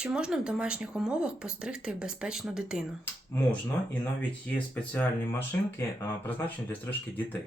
Чи можна в домашніх умовах постригти безпечно дитину? Можна, і навіть є спеціальні машинки, призначені для стрижки дітей.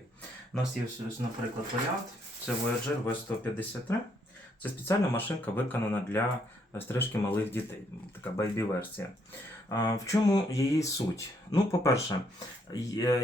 У нас є, наприклад, варіант, це Voyager V153. Це спеціальна машинка, виконана для стрижки малих дітей, така бейбі-версія. В чому її суть? Ну, по-перше,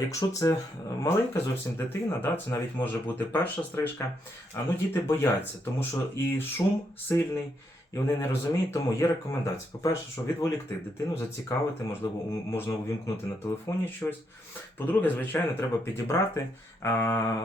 якщо це маленька зовсім дитина, да, це навіть може бути перша стрижка, ну, діти бояться, тому що і шум сильний, і вони не розуміють, тому є рекомендації. По-перше, що відволікти дитину, зацікавити, можливо, можна увімкнути на телефоні щось. По-друге, звичайно, треба підібрати а,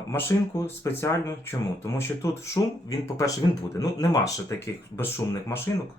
машинку спеціальну. Чому? Тому що тут шум, він, по-перше, він буде. Ну, нема ще таких безшумних машинок.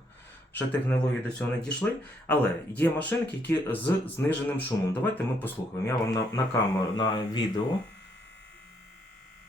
Ще технології до цього не дійшли, але є машинки, які з зниженим шумом. Давайте ми послухаємо. Я вам на, на камеру, на відео.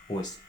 Ось.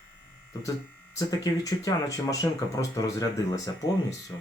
Тобто це таке відчуття, наче машинка просто розрядилася повністю.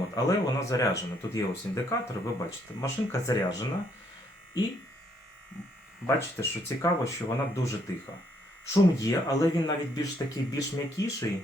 От, але вона заряджена. Тут є ось індикатор, ви бачите, машинка заряджена. І бачите, що цікаво, що вона дуже тиха. Шум є, але він навіть більш такий більш м'якіший,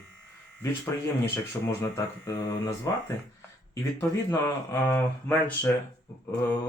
більш приємніший, якщо можна так е, назвати. І відповідно е, менше е,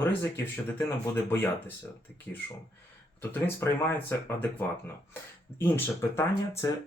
ризиків, що дитина буде боятися такий шум. Тобто він сприймається адекватно. Інше питання це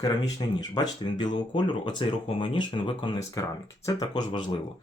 керамічний ніж. Бачите, він білого кольору. Оцей рухомий ніж він виконаний з кераміки. Це також важливо.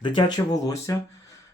Дитяче волосся,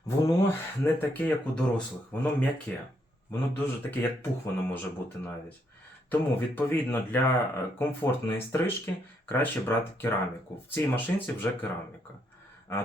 воно не таке, як у дорослих, воно м'яке. Воно дуже таке, як пух воно може бути навіть. Тому, відповідно, для е, комфортної стрижки краще брати кераміку. В цій машинці вже кераміка.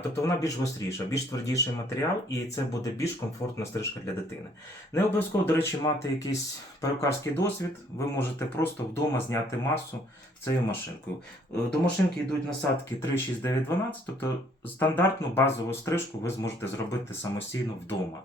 Тобто вона більш гостріша, більш твердіший матеріал, і це буде більш комфортна стрижка для дитини. Не обов'язково, до речі, мати якийсь перукарський досвід. Ви можете просто вдома зняти масу цією машинкою. Е, До машинки йдуть насадки 3, 6, 9, 12, тобто стандартну базову стрижку ви зможете зробити самостійно вдома.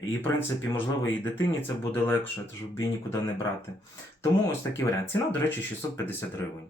І, в принципі, можливо, і дитині це буде легше, щоб її нікуди не брати. Тому ось такий варіант. Ціна, до речі, 650 гривень.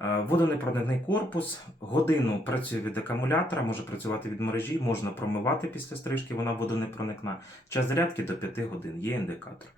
Е, Водонепроникний корпус, годину працює від акумулятора, може працювати від мережі, можна промивати після стрижки, вона водонепроникна. Час зарядки до 5 годин, є індикатор.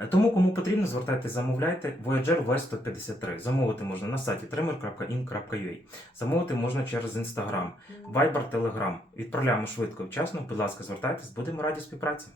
Е, Тому, кому потрібно, звертайтеся, замовляйте Voyager V153. Замовити можна на сайті trimmer.in.ua. Замовити можна через Instagram, Viber, Telegram. Відправляємо швидко, вчасно. Будь ласка, звертайтесь, будемо раді співпраці.